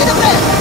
to the roof.